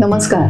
नमस्कार.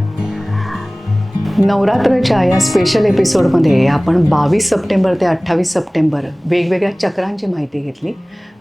नवरात्रच्या या स्पेशल एपिसोडमध्ये आपण बावीस सप्टेंबर ते अठ्ठावीस सप्टेंबर वेगवेगळ्या चक्रांची माहिती घेतली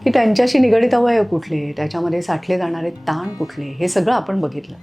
की त्यांच्याशी निगडित अवयव कुठले त्याच्यामध्ये साठले जाणारे ताण कुठले हे सगळं आपण बघितलं.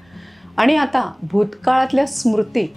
आणि आता भूतकाळातल्या स्मृती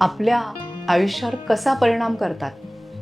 आपल्या आयुष्यावर कसा परिणाम करतात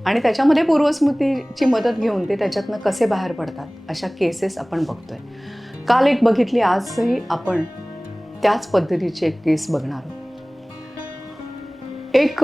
आणि त्याच्यामध्ये पूर्वस्मृतीची मदत घेऊन ते त्याच्यातनं कसे बाहेर पडतात अशा केसेस आपण बघतोय. काल एक बघितली आजही आपण त्याच पद्धतीची एक केस बघणार आहोत. एक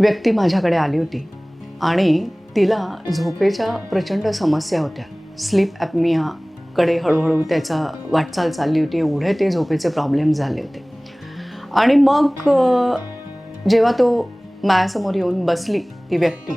व्यक्ती माझ्याकडे आली होती आणि तिला झोपेच्या प्रचंड समस्या होत्या. स्लीप ॲपमियाकडे हळूहळू त्याचा वाटचाल चालली होती एवढे ते झोपेचे प्रॉब्लेम झाले होते. आणि मग जेव्हा तो माझ्यासमोर येऊन बसली ती व्यक्ती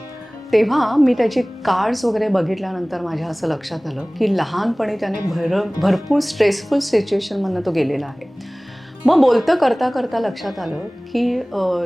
तेव्हा मी त्याची कार्ड्स वगैरे बघितल्यानंतर माझ्या असं लक्षात आलं की लहानपणी त्याने भर भरपूर स्ट्रेसफुल सिच्युएशनमधनं तो गेलेला आहे. मग बोलतं करता करता लक्षात आलं की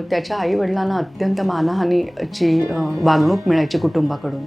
त्याच्या आईवडिलांना अत्यंत मानहानीची वागणूक मिळायची कुटुंबाकडून.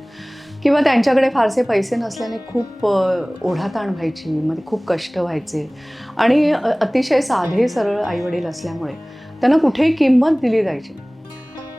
किंवा त्यांच्याकडे फारसे पैसे नसल्याने खूप ओढाताण व्हायची मग खूप कष्ट व्हायचे. आणि अतिशय साधे सरळ आईवडील असल्यामुळे त्यांना कुठेही किंमत दिली जायची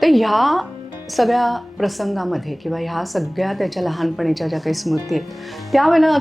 तर ह्या सगळ्या प्रसंगामध्ये किंवा ह्या सगळ्या त्याच्या लहानपणीच्या ज्या काही स्मृती आहेत त्यावेळेला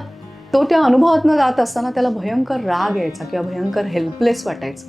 तो त्या अनुभवातनं जात असताना त्याला भयंकर राग यायचा किंवा भयंकर हेल्पलेस वाटायचं.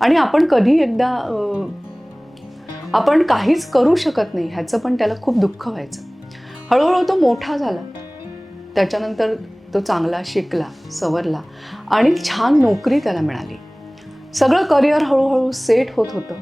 आणि आपण कधी एकदा आपण काहीच करू शकत नाही ह्याचं पण त्याला खूप दुःख व्हायचं. हळूहळू तो मोठा झाला. त्याच्यानंतर तो चांगला शिकला सवरला आणि छान नोकरी त्याला मिळाली. सगळं करिअर हळूहळू सेट होत होतं.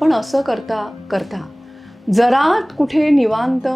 पण असं करता करता जरा कुठे निवांत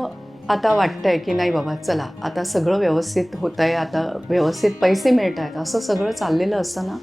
आता वाटतंय की नाही बाबा चला आता सगळं व्यवस्थित होत आहे आता व्यवस्थित पैसे मिळत आहेत असं सगळं चाललेलं असताना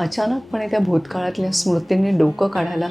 अचानकपणे त्या भूतकाळातल्या स्मृतींनी डोकं काढायला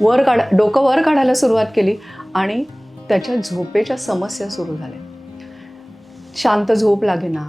वर काढा डोकं वर काढायला सुरुवात केली आणि त्याच्या झोपेच्या समस्या सुरू झाल्या. शांत झोप लागेना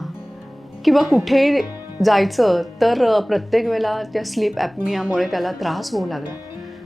किंवा कुठे जायचं तर प्रत्येक वेळेला त्या स्लीप ॲपमियामुळे त्याला त्रास होऊ लागला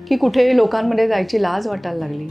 की कुठे लोकांमध्ये जायची लाज वाटायला लागली.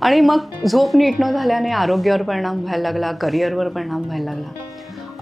आणि मग झोप नीट न झाल्याने आरोग्यावर परिणाम व्हायला लागला करिअरवर परिणाम व्हायला लागला.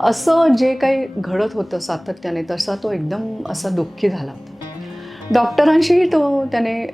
असं जे काही घडत होतं सातत्याने तसा तो एकदम असा दुःखी झाला होता. डॉक्टरांशीही तो त्याने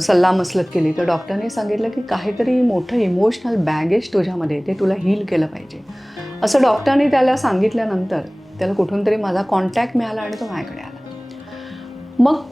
सल्लामसलत केली. तर डॉक्टरने सांगितलं की काहीतरी मोठं इमोशनल बॅगेज तुझ्यामध्ये ते तुला हील केलं पाहिजे. असं डॉक्टरने त्याला सांगितल्यानंतर त्याला कुठून तरी माझा कॉन्टॅक्ट मिळाला आणि तो माझ्याकडे आला. मग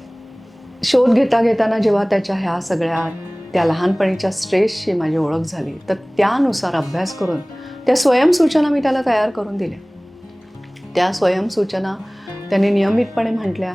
शोध घेता घेताना जेव्हा त्याच्या ह्या सगळ्या त्या लहानपणीच्या स्ट्रेसशी माझी ओळख झाली. तर त्यानुसार अभ्यास करून त्या स्वयंसूचना मी त्याला तयार करून दिल्या. त्या स्वयंसूचना त्याने नियमितपणे म्हटल्या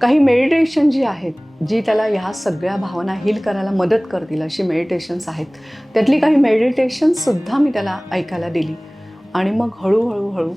काही मेडिटेशन जी आहेत जी त्याला ह्या सगळ्या भावना हील करायला मदत करतील अशी मेडिटेशन्स आहेत त्यातली काही मेडिटेशन्ससुद्धा मी त्याला ऐकायला दिली. आणि मग हळूहळू हळू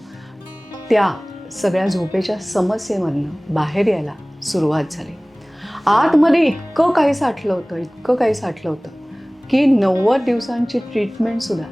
त्या सगळ्या झोपेच्या समस्येमधनं बाहेर यायला सुरुवात झाली. आतमध्ये इतकं काही साठलं होतं इतकं काही साठलं होतं की नव्वद दिवसांची ट्रीटमेंटसुद्धा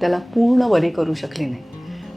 त्याला पूर्ण बरी करू शकली नाही.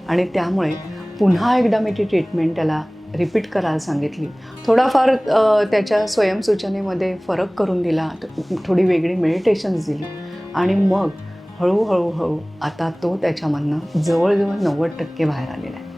आणि त्यामुळे पुन्हा एकदा मी ती ट्रीटमेंट त्याला रिपीट करायला सांगितली. थोडाफार त्याच्या स्वयंसूचनेमध्ये फरक करून दिला थोडी वेगळी मेडिटेशन्स दिली. आणि मग हळूहळू हळू आता तो त्याच्यामधनं जवळजवळ नव्वद टक्के बाहेर आलेला आहे.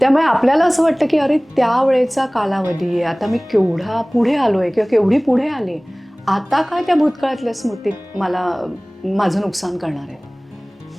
त्यामुळे आपल्याला असं वाटतं की अरे त्यावेळेचा कालावधी आहे. आता मी केवढा पुढे आलो आहे किंवा केवढी पुढे आले आता काय त्या भूतकाळातल्या स्मृतीत मला माझं नुकसान करणार आहे?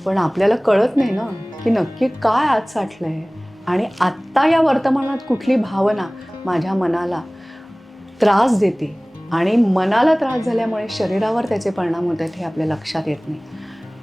पण आपल्याला कळत नाही ना की नक्की काय आज साठलं आहे आणि आत्ता या वर्तमानात कुठली भावना माझ्या मनाला त्रास देते आणि मनाला त्रास झाल्यामुळे शरीरावर त्याचे परिणाम होत आहेत हे आपल्या लक्षात येत नाही.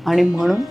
आणि म्हणून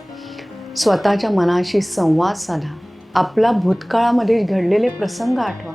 स्वतःच्या मनाशी संवाद साधा. आपला भूतकाळामध्ये घडलेले प्रसंग आठवा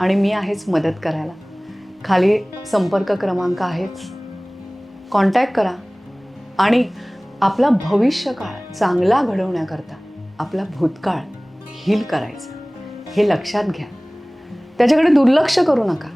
आणि मी आहेच मदत करायला. खाली संपर्क क्रमांक आहेच. कॉन्टॅक्ट करा आणि आपला भविष्यकाळ चांगला घडवण्याकरता आपला भूतकाळ हील करायचा. हे लक्षात घ्या. त्याच्याकडे दुर्लक्ष करू नका.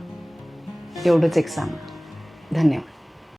एवढंच एक सांगा धन्यवाद.